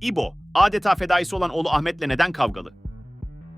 İbo, adeta fedaisi olan oğlu Ahmet'le neden kavgalı?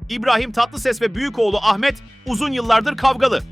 İbrahim Tatlıses ve büyük oğlu Ahmet uzun yıllardır kavgalı.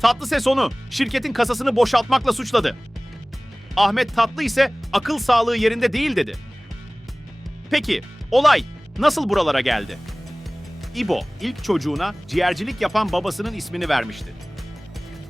Tatlıses onu şirketin kasasını boşaltmakla suçladı. Ahmet Tatlı ise akıl sağlığı yerinde değil dedi. Peki, olay nasıl buralara geldi? İbo ilk çocuğuna ciğercilik yapan babasının ismini vermişti.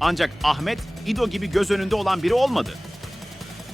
Ancak Ahmet İdo gibi göz önünde olan biri olmadı.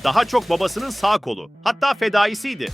Daha çok babasının sağ kolu, hatta fedaisiydi.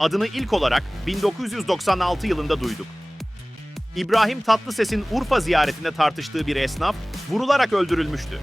Adını ilk olarak 1996 yılında duyduk. İbrahim Tatlıses'in Urfa ziyaretinde tartıştığı bir esnaf vurularak öldürülmüştü.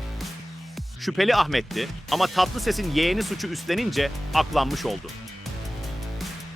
Şüpheli Ahmet'ti ama Tatlıses'in yeğeni suçu üstlenince aklanmış oldu.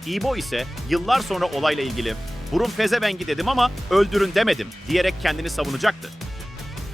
İbo ise yıllar sonra olayla ilgili burun pezevengi dedim ama öldürün demedim diyerek kendini savunacaktı.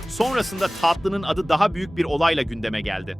Sonrasında Tatlı'nın adı daha büyük bir olayla gündeme geldi.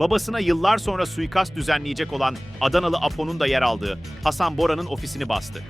Babasına yıllar sonra suikast düzenleyecek olan Adanalı Apo'nun da yer aldığı Hasan Bora'nın ofisini bastı.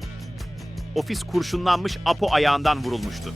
Ofis kurşunlanmış Apo ayağından vurulmuştu.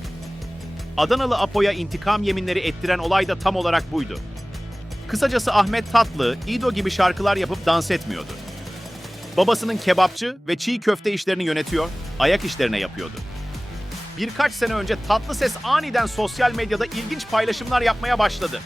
Adanalı Apo'ya intikam yeminleri ettiren olay da tam olarak buydu. Kısacası Ahmet Tatlı, İdo gibi şarkılar yapıp dans etmiyordu. Babasının kebapçı ve çiğ köfte işlerini yönetiyor, ayak işlerine yapıyordu. Birkaç sene önce tatlı ses aniden sosyal medyada ilginç paylaşımlar yapmaya başladı.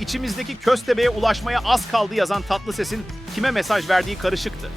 İçimizdeki köstebeğe ulaşmaya az kaldı yazan tatlı sesin kime mesaj verdiği karışıktı.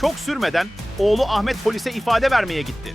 Çok sürmeden oğlu Ahmet polise ifade vermeye gitti.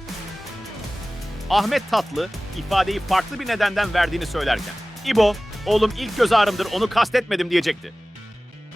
Ahmet Tatlı ifadeyi farklı bir nedenden verdiğini söylerken İbo, oğlum ilk göz ağrımdır onu kastetmedim diyecekti.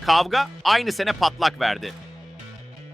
Kavga aynı sene patlak verdi.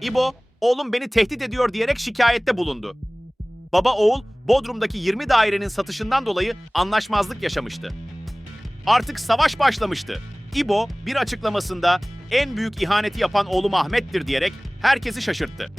İbo, oğlum beni tehdit ediyor diyerek şikayette bulundu. Baba oğul Bodrum'daki 20 dairenin satışından dolayı anlaşmazlık yaşamıştı. Artık savaş başlamıştı. İbo bir açıklamasında en büyük ihaneti yapan oğlum Ahmet'tir diyerek herkesi şaşırttı.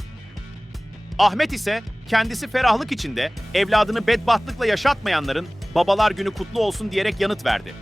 Ahmet ise kendisi ferahlık içinde evladını bedbahtlıkla yaşatmayanların babalar günü kutlu olsun diyerek yanıt verdi.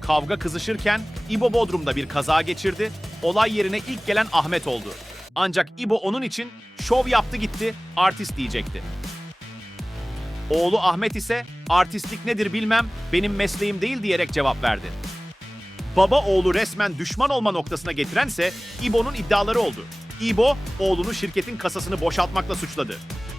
Kavga kızışırken İbo Bodrum'da bir kaza geçirdi. Olay yerine ilk gelen Ahmet oldu. Ancak İbo onun için şov yaptı gitti, artist diyecekti. Oğlu Ahmet ise artistlik nedir bilmem, benim mesleğim değil diyerek cevap verdi. Baba oğlu resmen düşman olma noktasına getirense İbo'nun iddiaları oldu. İbo, oğlunu şirketin kasasını boşaltmakla suçladı.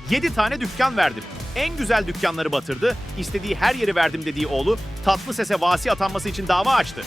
7 tane dükkan verdim. En güzel dükkanları batırdı, istediği her yeri verdim dediği oğlu tatlı sese vasi atanması için dava açtı.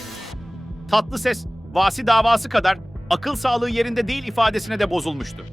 Tatlı ses, vasi davası kadar akıl sağlığı yerinde değil ifadesine de bozulmuştu.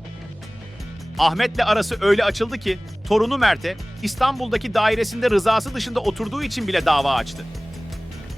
Ahmet'le arası öyle açıldı ki torunu Mert'e İstanbul'daki dairesinde rızası dışında oturduğu için bile dava açtı.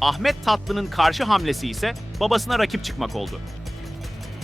Ahmet Tatlı'nın karşı hamlesi ise babasına rakip çıkmak oldu.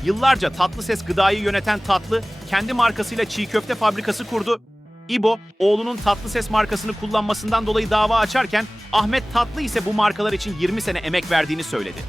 Yıllarca Tatlı Ses Gıda'yı yöneten Tatlı, kendi markasıyla çiğ köfte fabrikası kurdu. İbo, oğlunun Tatlı Ses markasını kullanmasından dolayı dava açarken, Ahmet Tatlı ise bu markalar için 20 sene emek verdiğini söyledi.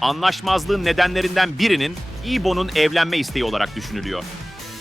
Anlaşmazlığın nedenlerinden birinin İbo'nun evlenme isteği olarak düşünülüyor.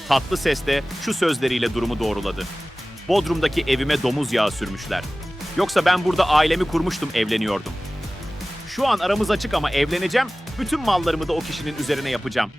Tatlı ses de şu sözleriyle durumu doğruladı. Bodrum'daki evime domuz yağı sürmüşler. Yoksa ben burada ailemi kurmuştum, evleniyordum. Şu an aramız açık ama evleneceğim, bütün mallarımı da o kişinin üzerine yapacağım.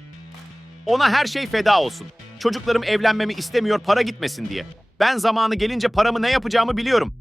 Ona her şey feda olsun. Çocuklarım evlenmemi istemiyor para gitmesin diye. Ben zamanı gelince paramı ne yapacağımı biliyorum.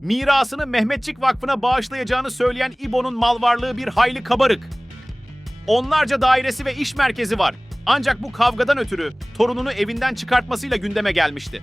Mirasını Mehmetçik Vakfı'na bağışlayacağını söyleyen İbo'nun mal varlığı bir hayli kabarık. Onlarca dairesi ve iş merkezi var. Ancak bu kavgadan ötürü torununu evinden çıkartmasıyla gündeme gelmişti.